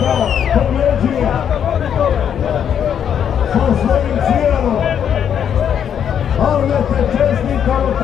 Mahmeta pobjeđuje sa svojim cijelom. Avnete čestitamo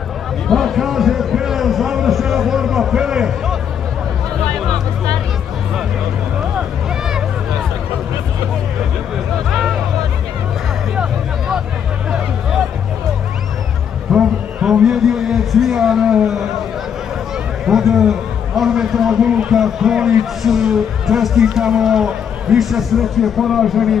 sreće poraženi.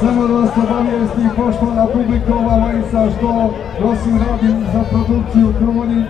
Samo da vas obavijesti poštovana publika ova majica što nosim radim za produkciju Kronić.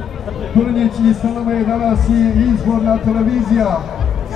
Kronić i sa nama je danas i izborna televizija.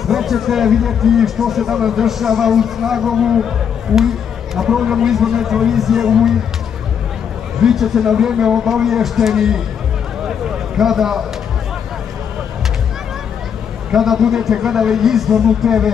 Sve vidjeti što se danas dešava u Snagovu u, na programu izborne televizije u vi ćete na vrijeme obaviješteni kada kada budete gledali izbornu TV.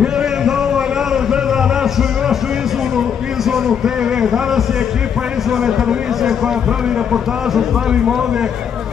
Vjerujem da ovaj narod gleda našu i vašu izvornu, izvornu TV. Danas je ekipa izvorne televizije koja pravi reportažu, pravimo ovdje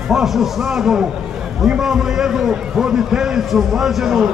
vašu snagovu. Imamo jednu voditeljicu, mlađenu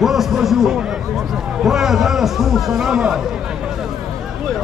gospođu koja je danas tu sa nama.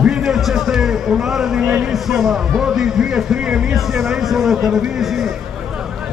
Vidjet ćete u narednim emisijama, vodi dvije, tri emisije na izvornoj televiziji.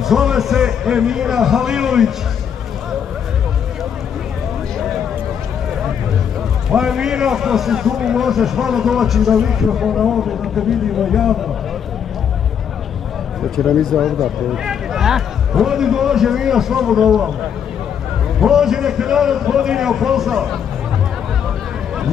Zove se Emina Halilović. Pa Emina, ako si tu, možeš malo doći do mikrofona ovdje da te vidimo javno. Da će nam iza ovda proći. Vodi dođe Emina slobodno ovom. Dođe nek te narod podinje u posao.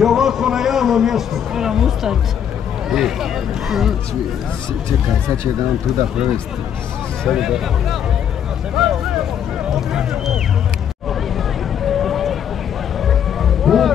I ovako na javnom mjestu. Moram ustati. E, čekaj, sad će da nam tuda provesti. Samo da...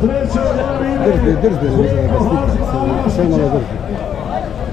Drži, drži, slika. Samo- malo drži.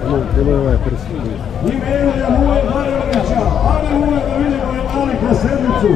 Ono, je ovaj prst. ime Emilija Muje Bajovića. Ajde Muje da vidimo je malika sedmicu.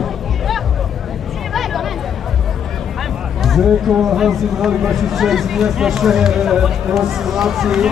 Zrekova Hansin Halibašića iz mjesta Šeher Rosilaci.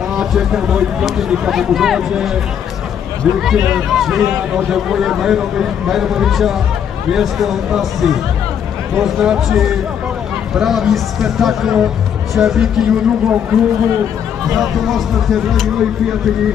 A čekamo i protivnika da mu dođe. Viktor Čvijan od Muje Bajrovića, mjesto Asi. To znači pravi spektakl će biti u drugom krugu. Zato ostanite, dragi moji prijatelji,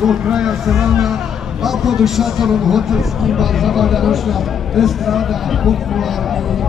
do kraja sa nama. A pod šatorom hotelskim bar zabavlja naša estrada, popularni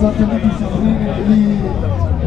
sateliti sa i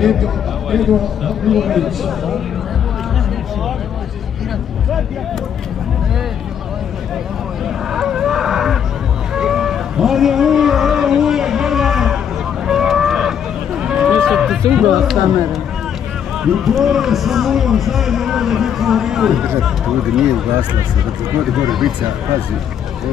Edo, Edo Milović. Ajde, uje, evo uje, gledaj! Više ti se ugla kamera. I pore sa mojom zajedno može biti na miru. Držati tude, nije ugasila se. Dakle, god je gore bica, pazi,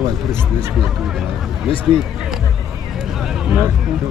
ovaj prst ne smije tu. Ne smije. To.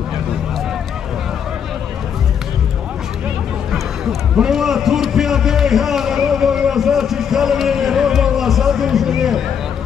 Prva Turpija BiH na rogovima, znači kalemljenje rogova, zaduženje,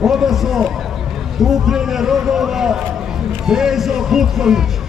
odnosno tupljenje rogova, Bezo Butković.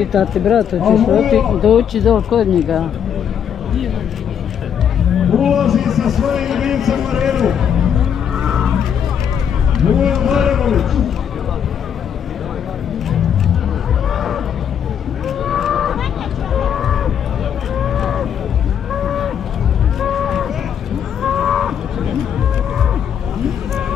Pitati brata, ćeš oti- doći do kod njega. Ulazi sa svojim ljubimcem u arenu. Mujo Baramović.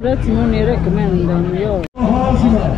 Recimo, on je rekao meni da mi je ovo. Hazila.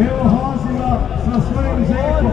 Evo Hazila sa svojim zekom.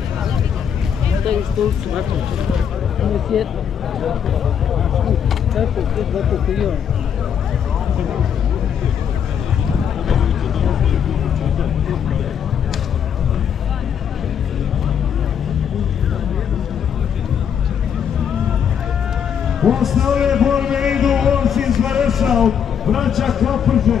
Posle ove borbe idu lovci iz Vareša od braća Kaprže.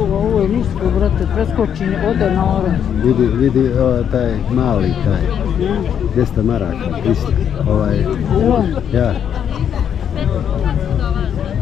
Ovo, je nisko, brate, preskoči, ode na oran. Vidi, vidi o, taj mali, taj, 200 maraka, 300, ovaj, ja,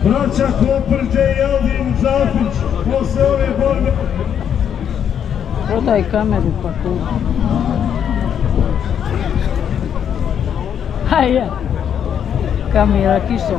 Braća Koprđe i Aldin Zafić. Posle ove borbe prodaj kameru pa tu. Aí, ó. Câmera aqui, só.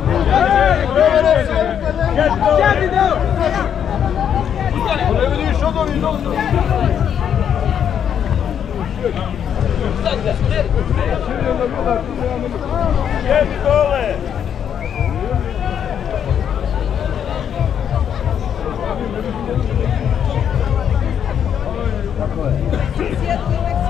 Jedni.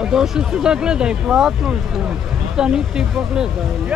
Pa došli su da gledaju, platili su. Da niti pogledaju.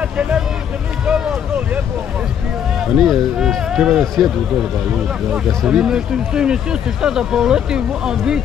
pa nije, treba da sjedu dole da ljudi, da, da se Ne vidi. možete mi svi ne sjesti šta da poleti, a vi...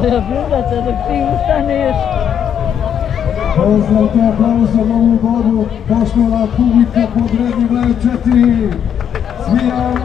Pa ja gledate dok ti ustaneš. Pozdravite aplauzom ovu borbu, poštovana publika pod rednim brojem četiri. Cvijan,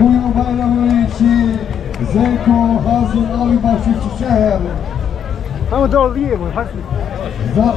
Mujo Bajramović i Zeko Hazin Alibašić Šeher. Tamo dole lijevo, hajde. Za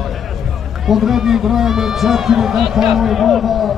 pod rednim brojem četiri, dakle ovo je borba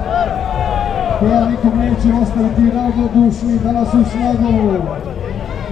koja nikom neće ostaviti ravnodušni danas u Slagovu.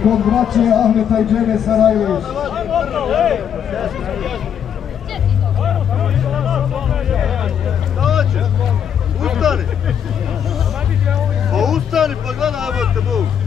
Kod braće Ahmeta i Džene Sarajlić. Dođe, ustani. Pa ustani pa gledaj, evo te Bog.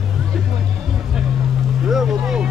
Evo Bog.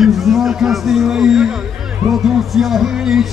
Iz zraka snima i produkcija Hilić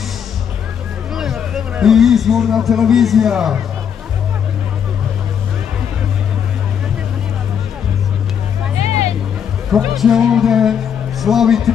i izvorna televizija. Ko će ovdje slaviti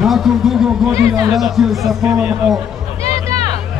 nakon dugo godina vratio se ponovno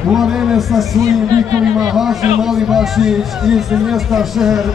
u arene sa svojim likovima Hazim Alibašić iz mjesta Šeher,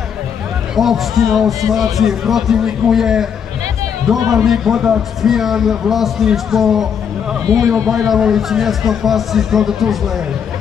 opština Osmaci, protivnik mu je dobar lik vodač Cvijan, vlasništvo Mujo Bajramović, mjesto Pasi kod Tuzle.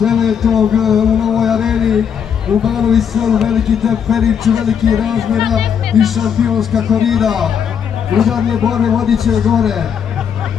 Devetog u Novoj areni u Banovi selu Veliki Teperić, veliki razmjera i šampionska korida. Udarne borbe vodit će gore.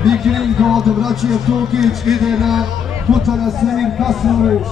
Big od braće Tukić ide na putana Kasimović.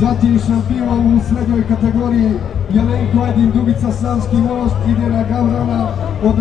Zatim šampion u srednjoj kategoriji Jelenko Edin Dubica Savski most ide na Gavrana od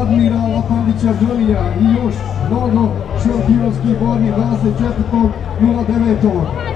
Admirala Pandića Đonija i još mnogo šampionskih borbi 24.09.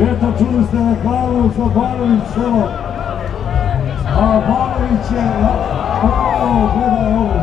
Eto čuli ste reklamu za Banović selo. A Banović je O, gledaj ovo.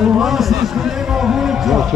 U vlasništvu njegovog unuka.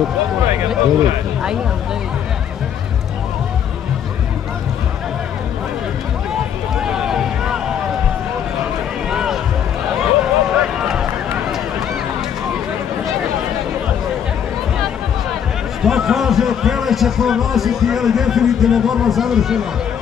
Što kaže, Pele će proglasiti, je definitivno borba završena?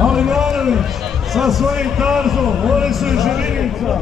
Alinović sa svojim tarzom. Oni su iz Žilinica.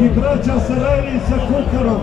I braća Sarajnić sa Kukarom.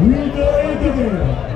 Ide, ide.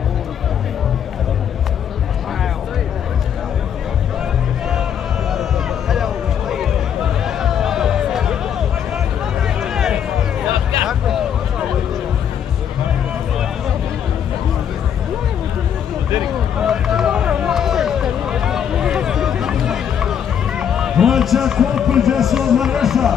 Kopriđe su od Mareša.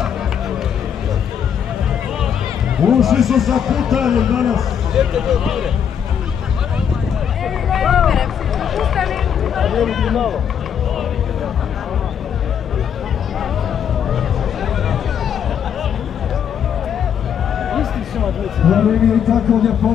Ušli su sa putanjem danas. Da ne bi tako lijepo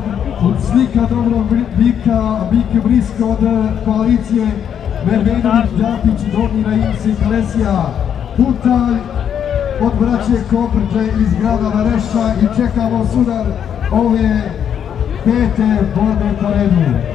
slika dobrog bika, bike blisko od koalicije Verbenović, Đapić, Domira Ins i Klesija. Putalj od braće Koprđe iz grada Vareša i čekamo sudar ove pete borbe po redu.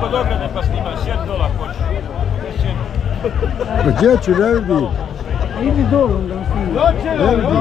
Kod ograde pa snima, sjed dol ako hoćeš. Pa gdje ću, ne vidim. Idi dolu onda snimi. Ne vidim.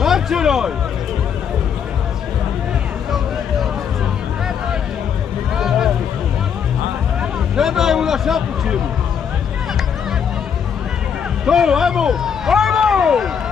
Načeraj! Ne daj mu na šapućinu! To, ajmo! Ajmo!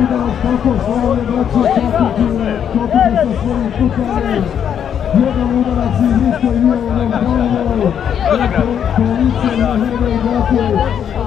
Udar kako slavne braće Kapiđe, Kapiđe sa svojim kukarom. Jedan udarac iz isto i bio onom glavom. Koalicija na hebe i brate.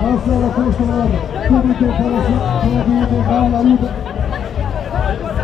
A sada poštovan, vidite kada se kada ide glavna udar.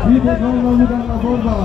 Ide glavna udarna borba.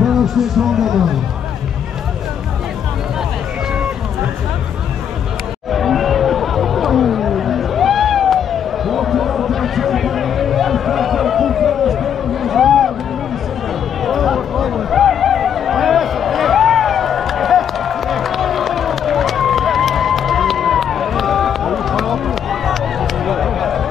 Rondana.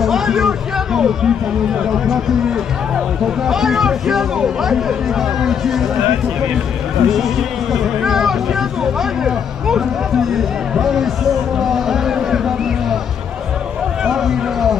Ajde još jednu! Ajde još jednu! Ajde! Ne još jednu! Ajde! Pusti!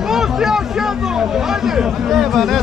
Pusti još jednu! Ajde! Nema, ne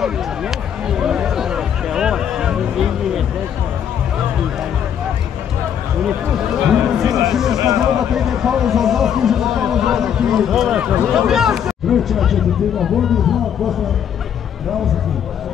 Bježi od Marovića! Treća četvrtina vodi, znak posle razlike.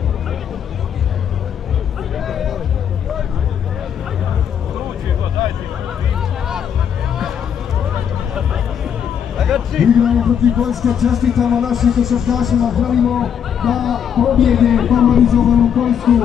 Igramo protiv Poljske, čestitamo našim košarkašima, želimo da pobjede favorizovanu Poljsku,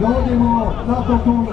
da odemo napokon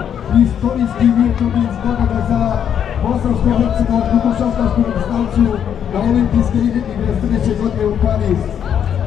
istorijski vjetovin zbogada za Bosansko-Hercegovačku košarkašku reprezentaciju na olimpijske igre sljedeće godine u Pariz.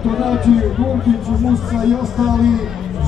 To znači Gurkiću, Musa i ostali,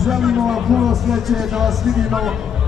želimo vam puno sreće da vas vidimo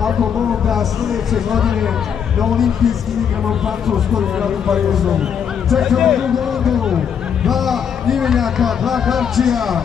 ako Bog da sljedeće godine na olimpijskim igrama u Parku u gradu Parizu. Čekamo drugu dva Ivenjaka, dva Garčija,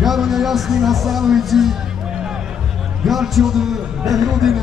Garonja Jasmin Hasanović i Garči od Behrudina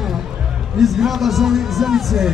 iz grada Zenice.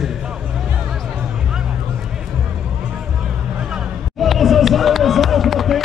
Za zajedno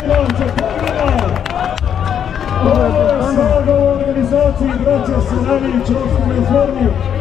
Ivanče, pogleda! Ovo je snaga u organizaciji braća Selanić, opštine Forniju.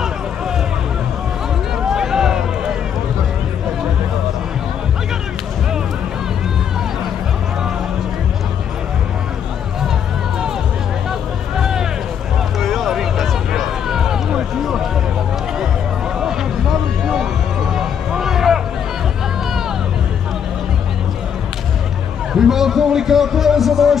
Publika aplauz za naš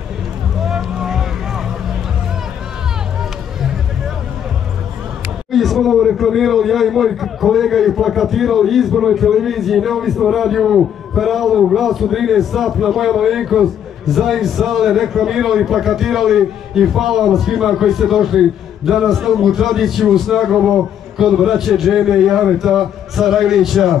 ovo reklamirali, ja i moj kolega i plakatirali izbornoj televiziji, neovisno radiju, Feralu, glasu Drine, Sap, na moja malenkost, Zain Sale, reklamirali, plakatirali i hvala vam svima koji ste došli danas na ovu tradiciju snagovo kod braće Džeme i Aveta Sarajlića.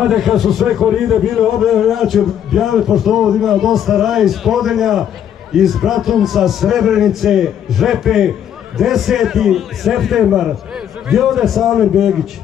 Ajde kad su sve koride bile objavljene, ja ću objaviti, pošto ovdje ima dosta raja iz Podelja, iz Bratunca, Srebrenice, Žepe, 10. septembar. Gdje ode Samir Begić?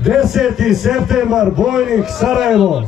10. septembar, Bojnik, Sarajevo.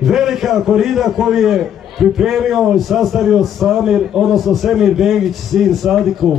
Velika korida koju je pripremio i sastavio Samir, odnosno Semir Begić, sin Sadikov.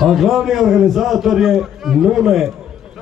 A glavni organizator je Nune,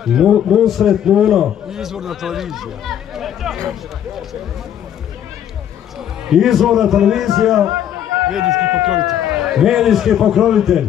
Nu- Nusret Nuno. Izvorna televizija. Izvorna televizija, Medijski pokrovitelj. medijski pokrovitelj.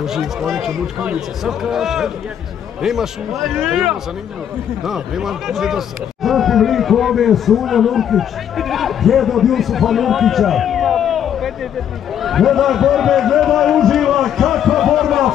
Ružinska, oni će mučka ulica. Sad kaže, nema šuta, to je zanimljivo. Da, nema, bude dosta. Zatim lik ovdje je Sunja Nurkić, djed od Jusufa Nurkića. Gledaj borbe, gledaj uživa, kakva borba!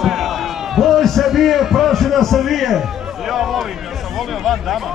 Boj se bije, prašina se vije. Ja volim, ja sam volio Van Dama.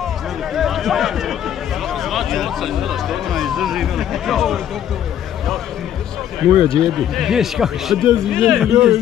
Ona izdrži ja, moja djedi. Gdje si kako?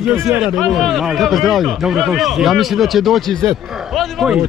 Gdje si jara ne govorim. Kako zdravi? Dobro, kako si? Ja mislim da će doći Zet. Koji?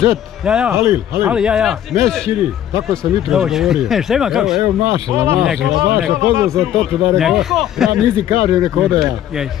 Zet. Ja, ja. Halil, Halil. Ali, ja, ja. Mesširi, tako sam jutro govorio. Šta ima, kako Evo, si? evo mašala, mašala, mašala, pozdrav sam to da rekao. Ja nizi kažem, rekao da ja.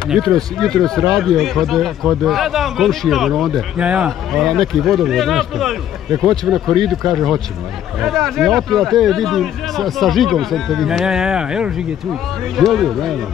Jutros, jutros radio kod, kod komšije onde. Ja, ja. A, neki vodovod, nešto. Rekao, hoćemo na koridu, kaže, hoćemo. Ja opet na te vidim, sa, žigom sam te Ja, vidio. ja, ja, ja. Evo žig je tu. Jelio, ne, ne.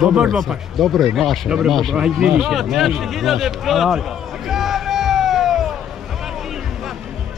Dobro je, Borba sad. paš. dobro je, mašala, Dobro, ajde, vidi. mašala, mašala, mašala. Ali.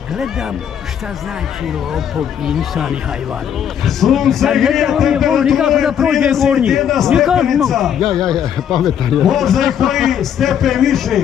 Gledam šta znači lopov i insan i hajvan. Sunce grije, prođe 31 gornji. Nikako. stepenica. Ja, ja, ja, pametan je. Možda i koji stepen više.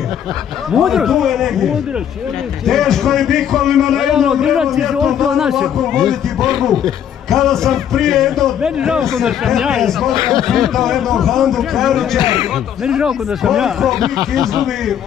Mudrost. Tu je negdje. Teško je bikovima na jednom vremenu danu naše. ovako voditi borbu. Kada sam prije jedno Meni žalko da sam ja. 15 godina pitao jednog Handu Karića Meni žalko da sam ja. koliko bik izgubi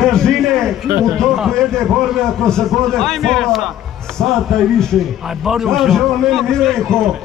težine u toku jedne borbe ako se bode pola sata i više. Kaže on meni Milenko,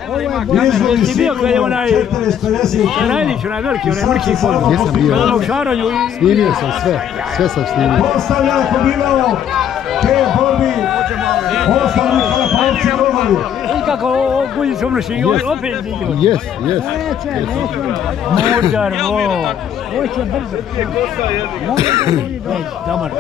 izgubi Ti bio kad je sigurno onaj- 40-50 kila. Rajlić, onaj veliki, onaj mrki samo Jesam bio. Snimio sam sve, sve sam snimio. Postavlja ako bi imao te borbi ostali kalpavci robovi. I kako ovo guzić omnoši i ovaj opet idio. Jes, jes. Mudar, vo. Hoće brzo. Dobar.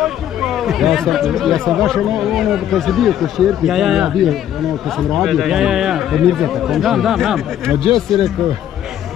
Ja sam, ja sam baš ono, ono kad sam bio kod Ja, ja, ja. bio, ono kad sam radio. Ja, ja, ja. Kod Mirzeta, znam, znam. Ma gdje si rekao,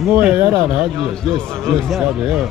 moja Jaran Hadžija, gdje si, gdje si sad, evo.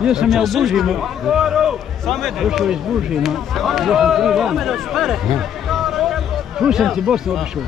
Bio sam ja u Bužima. Došao iz Bužima. Bio sam tri dana. Tu sam ti Bosnu obišao.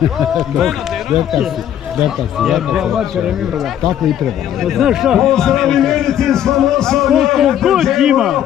Deka si, deka si, deka si. Tako i treba. Znaš šta? Pozdrav i medicinskom osoblju. Koliko god ima,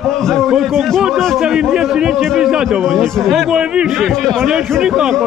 koliko god ostavim djeci neće biti zadovoljni. Mogu je više, pa neću nikako.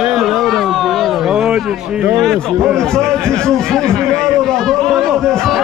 E, e, dobro si. Dođe si. Dobro si, dobro. Policajci su u službi naroda, dobro rade svoj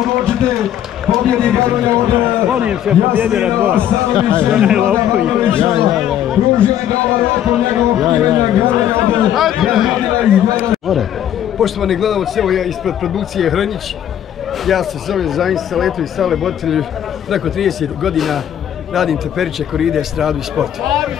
odločiti. Pobjedi Garolja od Volim se pobjedi na dva. Jasmina Stanovića i Vlada ja, ja. Pružili dobar okon njegovog Ja, ja, imenja ja. Garolja od Jasmina iz Grada More. Poštovani gledalci, evo ja ispred produkcije Hrnjić. Ja se zovem Zajin Saleto i Sale Botelj. Preko 30 godina radim teperiće, koride, stradu i sport.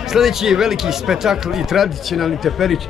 Sljedeći je veliki spektakl i tradicionalni teperić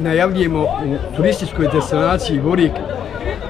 najavljujemo u turističkoj destinaciji Borik.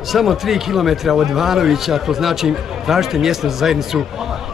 Samo 3 km od Vanovića, to znači tražite mjesnu zajednicu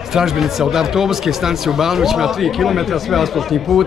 stražbenica od autobuske stanice u Banovićima, 3 km, sve asfaltni put.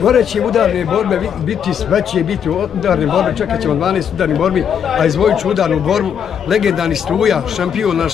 Gore će udarne borbe biti, sve će biti udarne borbe, čekat ćemo 12 udarnih borbi, a izvojit ću udarnu borbu. Legendarni struja, šampion naš,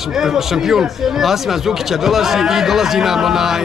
šampion Asma Zukića dolazi i dolazi nam onaj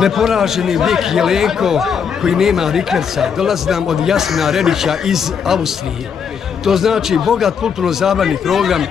neporaženi bik Jelenko koji nema rikverca. Dolazi nam od Jasmina Renića iz Austrije. To znači bogat kulturno-zabavni program. E,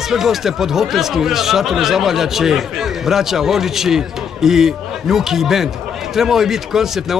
sve goste pod hotelskim šatorom zabavljat će braća Hođići i Njuki i Band. Trebao je biti koncept na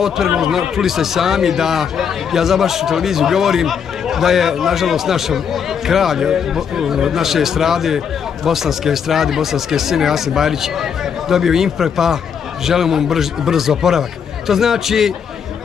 zna- čuli ste sami da ja za vašu televiziju govorim da je nažalost naš kralj bo- naše estrade, bosanske estrade, bosanske scene Asim Bajrić dobio impre pa želimo mu brz oporavak. To znači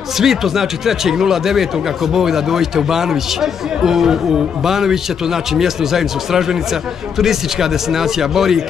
svi to znači 3.09. ako Bog da dođete u Banović, u, u Banović, to znači mjesnu zajednicu Stražbenica, turistička destinacija Borik,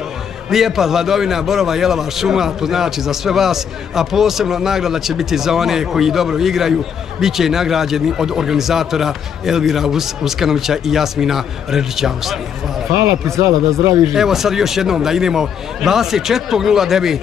lijepa hladovina, borova, jelova šuma, to znači za sve vas, a posebno nagrada će biti za one koji dobro igraju, bit će i nagrađeni od organizatora Elvira Us- Uskanovića i Jasmina Redića. Hvala. Hvala ti Sala, da zdravi živ. Evo sad još jednom da idemo 24.09.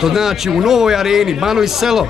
To znači u novoj areni Banovi selo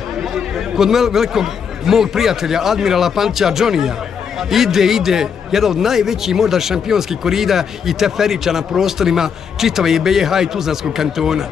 kod velikog mog prijatelja Admirala Panća Džonija ide, ide jedan od najvećih možda šampionskih korida i teferića na prostorima čitave BiH i Tuzlanskog kantona.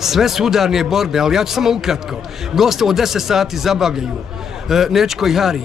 Sve su udarne borbe, ali ja ću samo ukratko. Goste od 10 sati zabavljaju e, Nečko i Hari,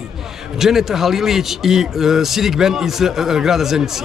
Dženeta Halilić i e, Sidik Ben iz e, grada Zenice.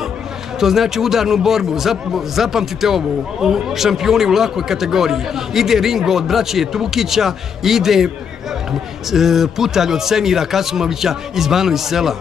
To znači udarnu borbu, Zap- zapamtite ovo, u šampioni u lakoj kategoriji. Ide Ringo od braće Tukića, ide putalj od Semira Kasumovića iz Banovi sela.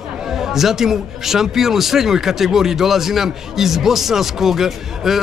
Zatim šampion u srednjoj kategoriji dolazi nam iz Bosanskog, e,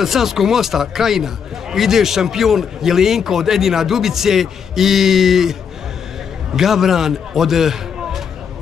Sanskog mosta, Krajina. Ide šampion Jelenko od Edina Dubice i Gabran od e,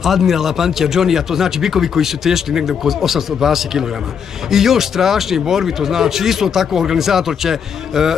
Admirala Panća Johnija, to znači bikovi koji su teški negdje oko 820 kg. I još strašni borbi, to znači isto tako organizator će e,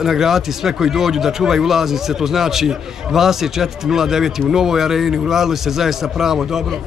nagraditi sve koji dođu da čuvaju ulaznice, to znači 24.09. u novoj areni, uradili se zaista pravo dobro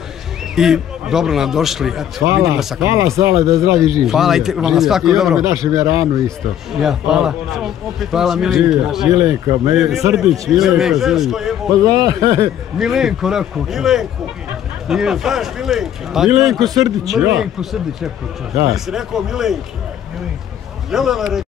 i dobro nam došli. Eto, Hvala, hvala Sala, da zdravi živ. Hvala i te- vama živio. svako I dobro. onome našem Jaranu isto. Ja, hvala. Hvala Milenko, me, Srdić, Milenko, Srdić. Pa za, Milenko rekao. Milenko Srdić, ja. Milenko Srdić rekao. Da.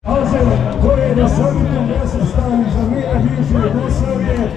Bazen koji je na samitom mjestu stavio za mira bivše Jugoslavije,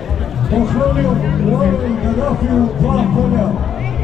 poklonio Muammeru Gaddafiju dva konja,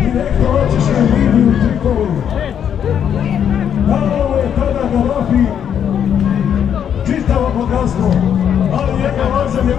direktno očiše Libiju Tripoli. Dao je tada Gaddafi čitavo bogatstvo, ali njegov Bazen je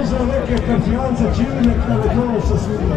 uzeo, neke karčijance, čiline, kada je to sa svima.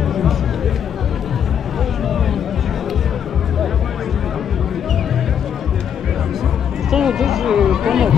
Samo drži pomoć.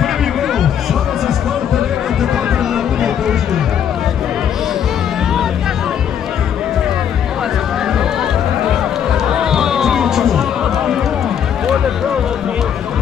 Prvi gol, samo se sklonite, nemojte kontra da budete ušli. Prokačeš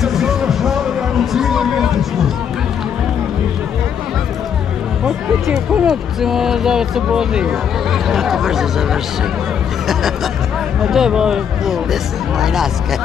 se zove u cijelom Mjetičku. Opet je konopcima da se bodi. Tako brzo završi. A to je pol. Deset moj raska.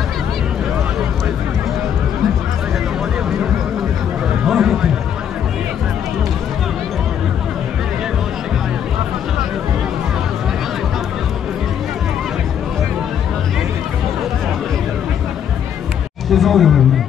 Sezoni.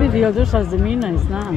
Vidi, je došla zemina i znam.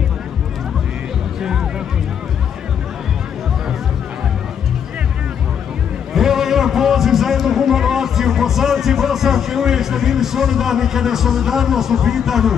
Evo jedan poziv za jednu humanu akciju. Bosanci, bosanke, uvijek ste bili solidarni kada je solidarnost u pitanju.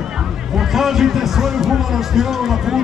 Pokažite svoju humanost i ovo na puta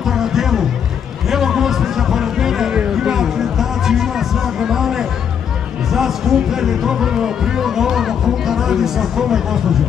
za skupljanje dobrovoljnog priloga ovoga puta radi sa kome gospođo.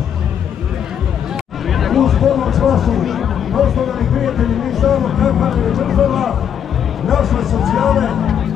Uz pomoć vašu, poštovani prijatelji, mi znamo kakva je država, naše socijale,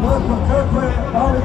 tako kako je, ali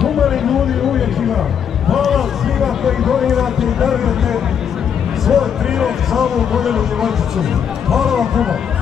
humani ljudi uvijek ima. Hvala svima koji donirate i darujete svoj prilog za ovu godinu. Hvala vam puno.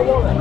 Je.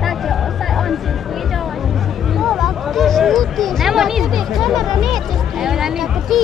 Sad sad sviđa, ovo će se sviđa. Ovako ti šutiš. Nemoj niz Kamera neće Evo da Ako ti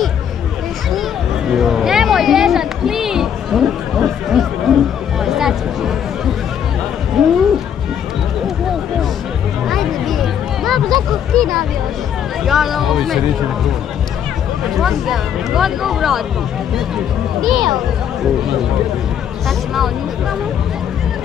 prišli. Vezat, please! Sad. Ajde bi. Dobro, dok ti navijaš. Da ovo. Vodi ga, vodi ga u rad. Gdje je ovo? Sad će malo niskamo.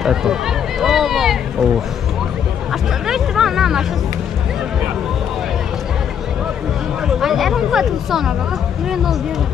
Eto. Ovo. Ovo. A što, dajte malo nama, što se... Ajde, evo uhvatim s onoga, kako krenem dolu bježa.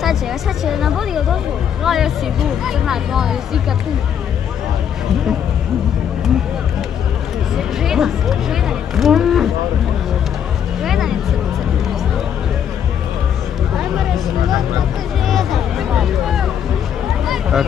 Sad će sad će na bodi ga došlo. Gledaj si gub, crnac, ono, jesi ikad tu. Žena, žena je. Ajmo reći, kako kaže jedan. Eto.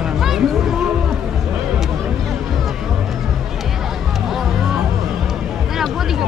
Vera, bodi ga.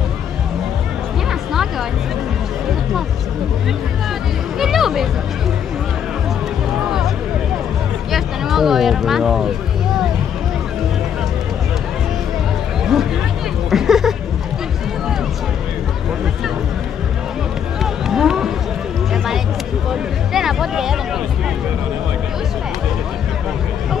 Nema snage ovaj crn. Ne ljubi. Još te ne mogu ovaj romantik.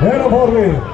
Treba reći.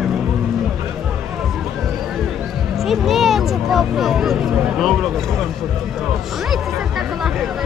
Svi neće povrijeđen. A neće sad tako lako da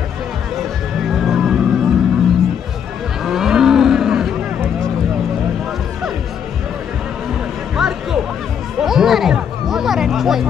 Umaren, umaren čovjek.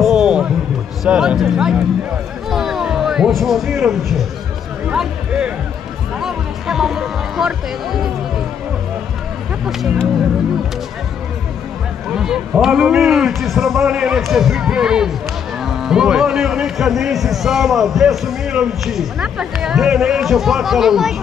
O. Sere. Hoćemo Miroviće. Korto je Kako će? Mirović iz Romanije, nek se pripremi. Romaniju nikad nisi sama, gdje su Mirovići? Gdje je Neđo Pakalović?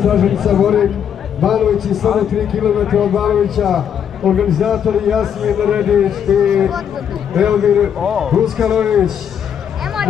Straženica Borik, Banović je samo 3 km od Banovića, organizatori Jasmin Redić i Elvir Ruskalović.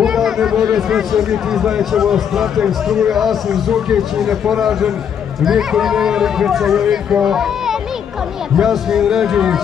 Uradne borbe sve će biti izdajet ćemo strateg struje Asim Zukić i neporažen Niko Neverikvica Jelinko, E, niko nije Jasmin Redić.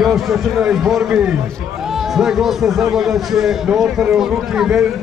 Još 14 borbi. Sve goste zabavlja će na otvorenom ruki bend,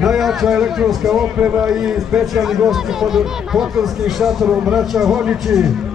najjača elektronska oprema i specijalni gosti pod hotelskim šatorom braća Hodići.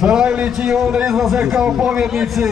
Sarajlić i ovdje izlaze kao pobjednici.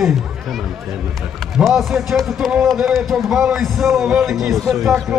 24.09. Malo i selo, veliki spektakl,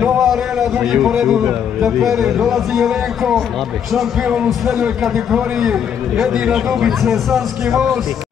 nova arena, drugi po redu teperi. Dolazi Jelenko, šampion u srednjoj kategoriji, jedina Dubice, Sanski most.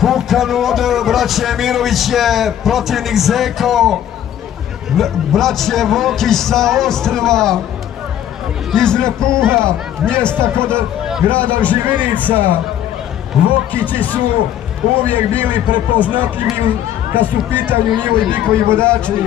Kukan od braće Mirović je protivnik Zeko, braće Vokić sa Ostrva, iz Repuha, mjesta kod grada Živinica. Vokići su uvijek bili prepoznatljivi kad su u pitanju njihovi bikovi vodači,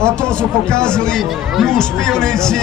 a to su pokazali i u špionici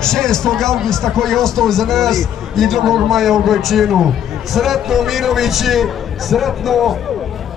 6. augusta koji je ostao za nas i 2. maja u Gojčinu. Sretno Mirovići, sretno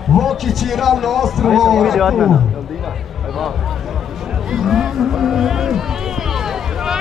Vokići i ravno Ostrovo u Repu.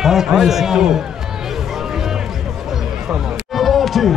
Tako je samo. Voći.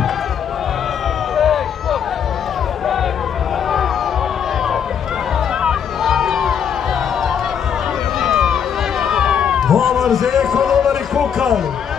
Dobar Zeko, dobar i Kukan.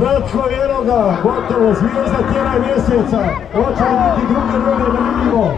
Kratko evo ga, gotovo, zvijezda tjera mjeseca. Li biti druge druge da vidimo.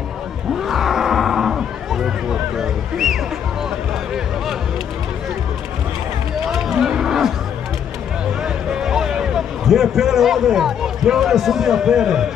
Gdje je Pere ode? Gdje ode sudija Pere?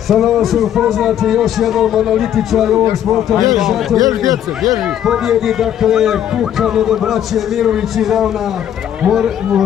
Sada vas se upoznati još jednom analitičar ovog sporta. Bježi, bježi djece, bježi. Pobjedi, dakle, Kukan od braće Mirović i Ravna,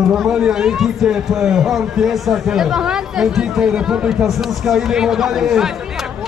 Romanija, entitet, eh, Han Pjesak, eh, entitet Republika Srpska. Idemo dalje.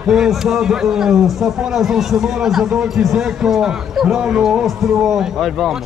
E, sad, e, sa porazom se mora zadovoljiti Zeko, Ravno Ostrovo,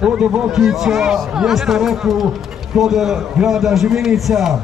od Bokića, mjesta Repu, kod grada Živinica.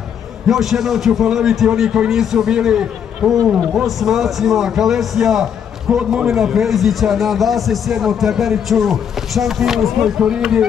Još jednom ću ponoviti oni koji nisu bili u osmacima Kalesija kod Mumina Pezića na 27. Teberiću šampionskoj koridi.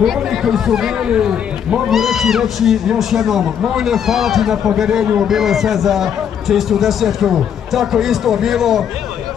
Oni koji su bili, mogu reći, reći još jednom, Mumine hvala ti na poverenju, bilo je sve za čistu desetku. Tako isto bilo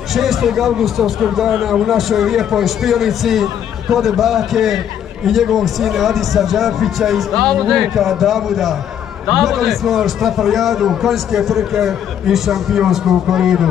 6. augustovskog dana u našoj lijepoj špionici kod Bake i njegovog sina Adisa Đafića iz Luka Davuda. Gledali smo štaparijadu, konjske trke i šampionsku koridu.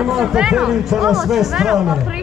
Imate perica na sve strane.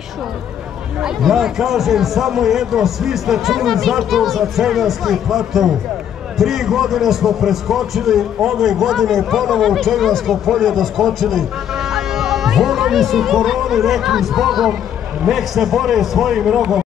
Ja kažem samo jedno, svi ste čuli zato za Čeljanski plato. Tri godine smo preskočili, ove godine ponovo u Čeljansko polje doskočili. Vonovi su koroni rekli s Bogom, nek se bore svojim rogom.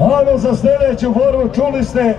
Ano za sljedeću borbu čuli ste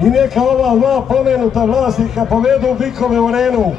i neka ova dva pomenuta vlasnika povedu bikove u arenu.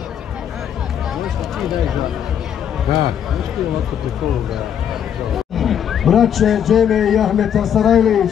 Braće Džeme i Ahmeta Sarajlić.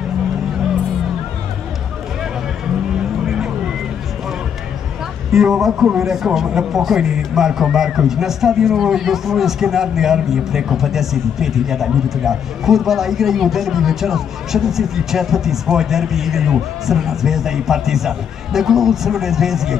I ovako mi rekao pokojni Marko Marković, na stadionu Jugoslovenske narodne armije preko 55.000 ljubitelja futbala igraju derbi večeras, 64. svoj derbi igraju Crvena zvezda i Partizan. Na golu Crvene zvezde je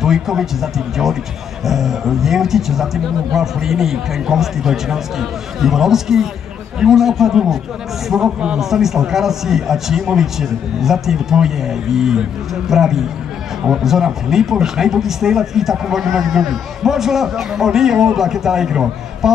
Dujković, zatim Đorić, Ljevtić, zatim u liniji Krenkovski, Dojčinovski i Volovski, i u napadu Stanislav Karasi, Ačimović, zatim tu je i pravi Zoran Filipović, najbolji strelac i tako mnogi, mnogi drugi. Možda on nije oblak je taj igrao. Pa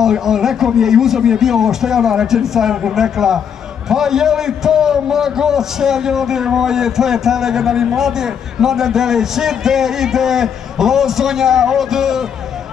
rekao mi je i uzeo mi je bio ovo što je ona rečenica rekla pa je li to moguće, ljudi moji, to je taj legendarni mlade, Mladen Delić, ide, ide, lozonja od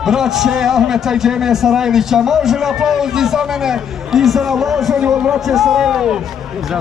braće Ahmeta i Džemije Sarajlića. Može li aplauz i za mene i za lozonju od braće Sarajlić?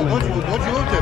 Dođi, dođi ovdje.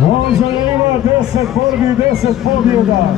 Lozonja ima 10 borbi i 10 pobjeda.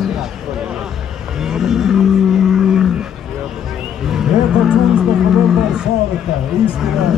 Eto čuli smo komentar savjeta, istina.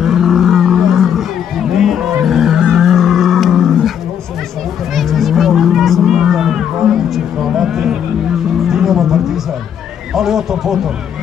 Dinamo Partizan. Ali o tom potom.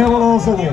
Evo Lozanje,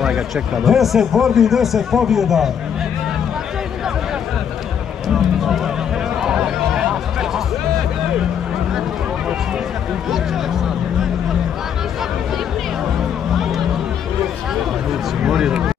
Ovaj ga čeka da... 10 borbi i 10 pobjeda.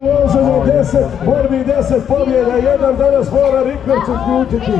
Lozanje 10 borbi i 10 pobjeda. Jedan danas mora Rikverc uključiti.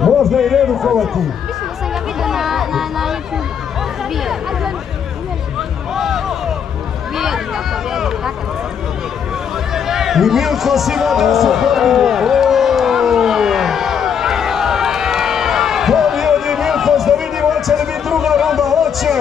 Možda i redukovati. Takav. I Milko Sima 10 borbi. Pobjedi Milkos da vidimo hoće li biti druga runda. Hoće.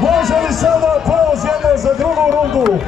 Može li sada aplauz jedno za drugu rundu?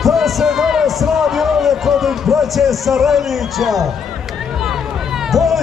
Šta se danas radi ovdje kod braće Sarajlića?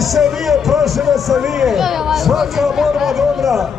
Se nije, prašeno se nije. Svaka borba dobra.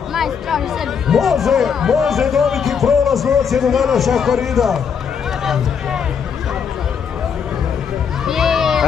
Može, može dobiti prolaznu ocjenu današnja korida.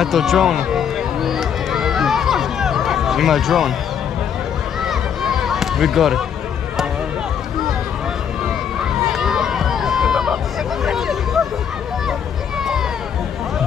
Eto drone. Ima drone. We got it.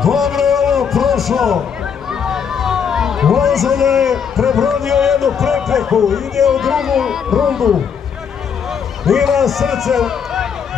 Dobro je ovo prošlo. Lozan je prebrodio jednu prepreku, ide u drugu rundu. Ima srce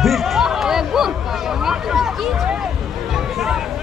dik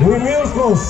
i Milkos.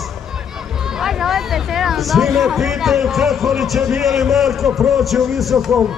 Svi me pitaju kako li će Bijeli Marko proći u visokom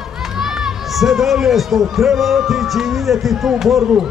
17. Treba otići i vidjeti tu borbu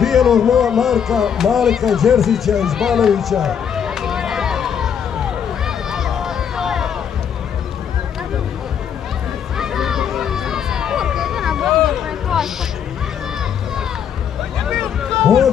Bijelog Nova Marka, Malika Đerzića iz Banovića.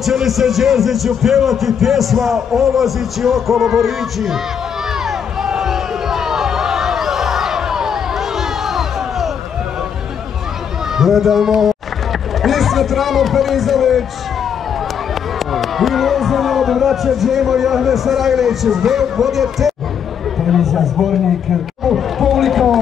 Hoće li se Đerziću pjevati pjesma Omazići okolo Borići? Gledamo Ismet Ramo Perizović i Lozanje od braće Džemo i Ahme Sarajlić. Vode te... Televizija zbornik. Publiko!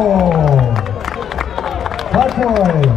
Tako je.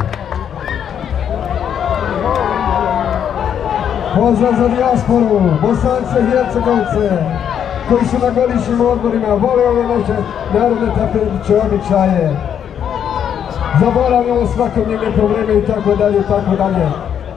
Pozdrav za dijasporu, Bosance i Hercegovce, koji su na godišnjim odborima, vole ove naše narodne tapetiće običaje. Zaboravljamo svakodnevne probleme i tako dalje tako dalje.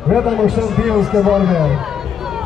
Gledamo šampionske borbe.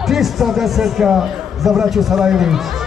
Čista desetka za braću Sarajlić.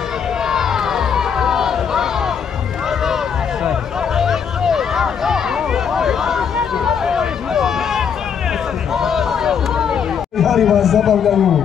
Hari vas zabavljaju.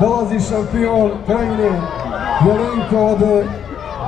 Dolazi šampion krajine Jelenko od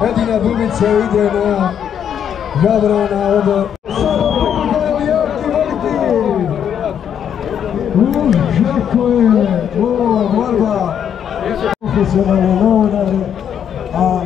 Edina Dubića ide na Gavrana od Uh, kako je ovo borba profesionalne novinare, a